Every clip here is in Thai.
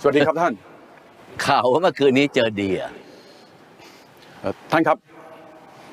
สวัสดีครับท่าน ข่าวว่าเมื่อคืนนี้เจอดีอะเอ่อท่านครับ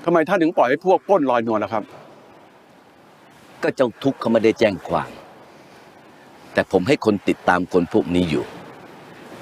ทำไมท่านถึงปล่อยให้พวกปล้นลอยนวลล่ะครับ ก็เจ้าทุกข์เขาไม่ได้แจ้งความแต่ผมให้คนติดตามคนพวกนี้อยู่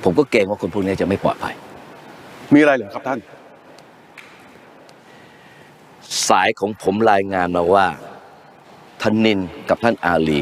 ผมก็เกรงว่าคนพวกนี้จะไม่ปลอดภัย มีอะไรเหรอครับท่าน สายของผมรายงานมาว่าท่านนินกับท่านอาลี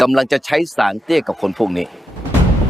กำลังจะใช้สารเตี้ยกับคนพวกนี้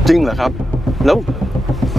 จริงเหรอครับ แล้ว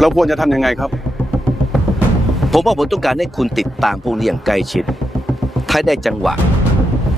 เราควรจะทำยังไงครับ ผมว่าผมต้องการให้คุณติดตามพวกนี้อย่างใกล้ชิด ถ้าได้จังหวะ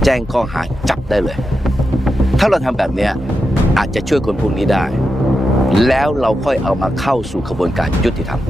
แจ้งข้อหาจับได้เลย ถ้าเราทำแบบเนี้ยอาจจะช่วยคนพวกนี้ได้ แล้วเราค่อยเอามาเข้าสู่กระบวนการยุติธรรม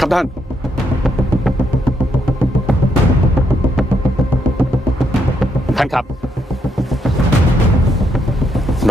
ครับท่าน ท่านครับ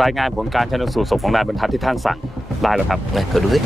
รายงานผลการชนสูตรศพของนายบรรทัดที่ท่านสั่งได้แล้วครับ ไหนขอดูสิ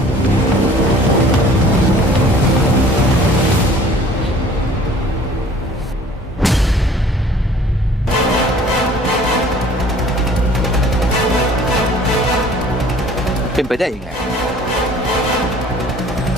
เป็นไปได้ยังไง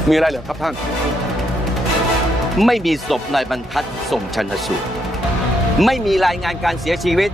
มีอะไรเหรอครับท่าน ไม่มีศพนายบรรทัดส่งชันสูตร ไม่มีรายงานการเสียชีวิต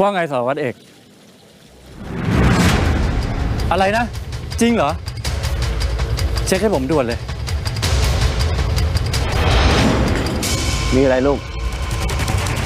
ว่าไงสารวัตรเอก อะไรนะ จริงเหรอ เช็คให้ผมด่วนเลย มีอะไรลูก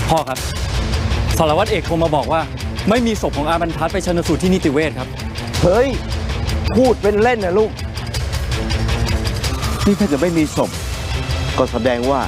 พ่อครับ สารวัตรเอกโทรมาบอกว่า ไม่มีศพของอาบรรทัดไปชันสูตรที่นิติเวชครับ เฮ้ย พูดเป็นเล่นนะลูก นี่ถ้าเกิดไม่มีศพ ก็แสดงว่า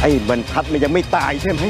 ไอ้บรรทัดมันยังไม่ตายใช่ไหม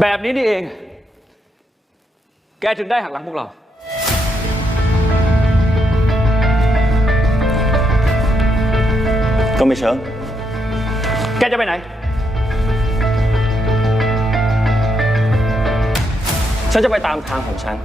แบบนี้นี่เอง แกถึงได้หักหลังพวกเรา ก็ไม่เชิง แกจะไปไหน ฉันจะไปตามทางของฉัน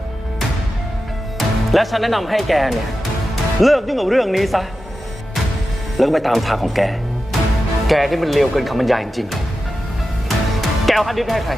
และฉันแนะนำให้แกเนี่ย เลิกยุ่งกับเรื่องนี้ซะ แล้วก็ไปตามทางของแก แกที่มันเร็วเกินคำบรรยายจริงๆ แกเอาฮัดดิสก์ไปให้ใคร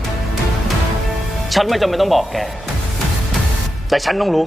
ฉันไม่จำเป็นต้องบอกแก แต่ฉันต้องรู้